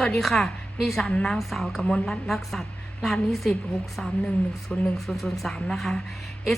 สวัสดีค่ะ ดิฉันนางสาวกมลรัตน์รักษัตริย์รหัสนิสิตหกสามหนึ่งหนึ่งศูนย์หนึ่งศูนย์ศูนย์สามนะคะ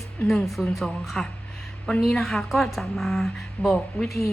S หนึ่งศูนย์สองค่ะ วันนี้นะคะก็จะมาบอกวิธี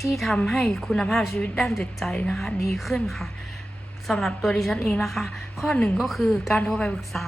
ที่ทำให้คุณภาพชีวิตด้านจิตใจนะคะ ดีขึ้นค่ะ สำหรับตัวดิฉันเองนะคะ ข้อหนึ่งก็คือการโทรไปปรึกษา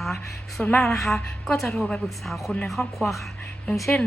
ส่วนมากนะคะ ก็จะโทรไปปรึกษาคนในครอบครัวค่ะ อย่างเช่น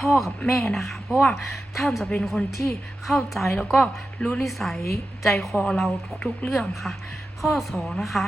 พ่อกับแม่นะคะ เพราะว่าท่านจะเป็นคนที่เข้าใจแล้วก็รู้นิสัยใจคอเราทุกๆเรื่องค่ะ ข้อสองนะคะ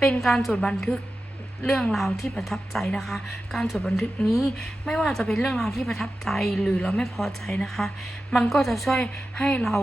เป็นการจดบันทึก เรื่องราวที่ประทับใจนะคะ การจดบันทึกนี้ไม่ว่าจะเป็นเรื่องราวที่ประทับใจหรือเราไม่พอใจนะคะ มันก็จะช่วยให้เรา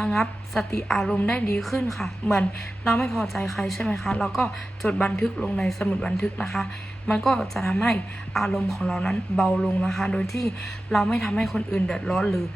ระงับสติอารมณ์ได้ดีขึ้นค่ะ เหมือนเราไม่พอใจใครใช่ไหมคะ เราก็จดบันทึกลงในสมุดบันทึกนะคะ มันก็จะทำให้อารมณ์ของเรานั้นเบาลงนะคะ โดยที่เราไม่ทำให้คนอื่นเดือดร้อนหรือ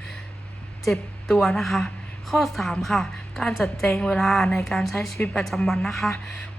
เจ็บตัวนะคะ ข้อ 3 ค่ะ การจัดแจงเวลาในการใช้ชีวิตประจำวันนะคะ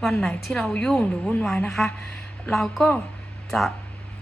วันไหนที่เรายุ่งหรือวุ่นวายนะคะ เราก็จะ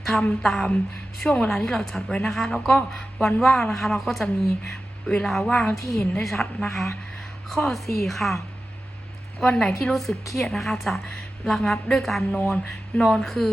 ทำตามช่วงเวลาที่เราจัดไว้นะคะ แล้วก็วันว่างนะคะ เราก็จะมีเวลาว่างที่เห็นได้ชัดนะคะ ข้อ 4 ค่ะ วันไหนที่รู้สึกเครียดนะคะ จะระงับด้วยการนอน นอนคือ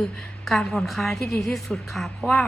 การผ่อนคลายที่ดีที่สุดค่ะ เพราะว่า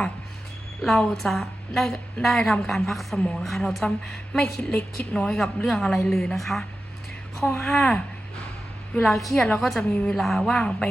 เราจะได้ได้ทำการพักสมองนะคะ เราจะไม่คิดเล็กคิดน้อยกับเรื่องอะไรเลยนะคะ ข้อ 5 เวลาเครียดเราก็จะมีเวลาว่างไป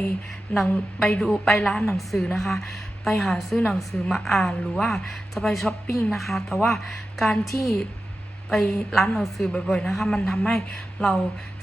หนังไปดูไปร้านหนังสือนะคะ ไปหาซื้อหนังสือมาอ่านหรือว่าจะไปช้อปปิ้งนะคะ แต่ว่าการที่ไปร้านหนังสือบ่อยๆนะคะ มันทำให้เรา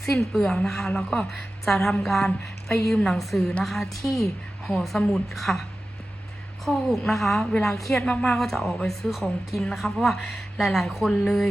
สิ้นเปลืองนะคะ แล้วก็จะทำการไปยืมหนังสือนะคะที่หอสมุดค่ะ ข้อหกนะคะ เวลาเครียดมากๆก็จะออกไปซื้อของกินนะคะ เพราะว่าหลาย ๆ คนเลย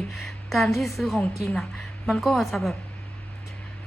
การที่ซื้อของกินอะ มันก็จะแบบ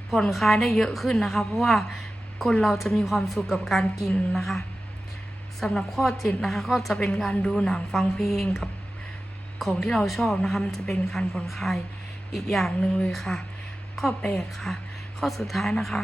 ผ่อนคลายได้เยอะขึ้นนะคะ เพราะว่าคนเราจะมีความสุขกับการกินนะคะสำหรับข้อเจ็ดนะคะ ก็จะเป็นการดูหนังฟังเพลงกับของที่เราชอบนะคะ มันจะเป็นการผ่อนคลายอีกอย่างหนึ่งเลยค่ะ ข้อแปดค่ะ ข้อสุดท้ายนะคะ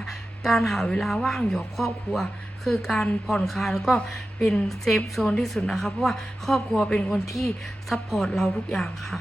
การหาเวลาว่างอยู่กับครอบครัว คือการผ่อนคลายแล้วก็เป็นเซฟโซนที่สุดนะคะ เพราะว่าครอบครัวเป็นคนที่ซัพพอร์ตเราทุกอย่างค่ะ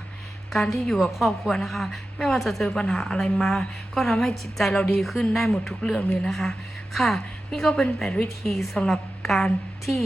การที่อยู่กับครอบครัวนะคะ ไม่ว่าจะเจอปัญหาอะไรมา ก็ทำให้จิตใจเราดีขึ้นได้หมดทุกเรื่องเลยนะคะ ค่ะ นี่ก็เป็นแปดวิธีสำหรับการที่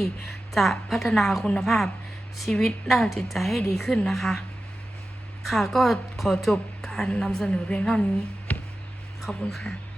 จะพัฒนาคุณภาพชีวิตด้านจิตใจให้ดีขึ้นนะคะ ค่ะก็ขอจบการนำเสนอเพียงเท่านี้ ขอบคุณค่ะ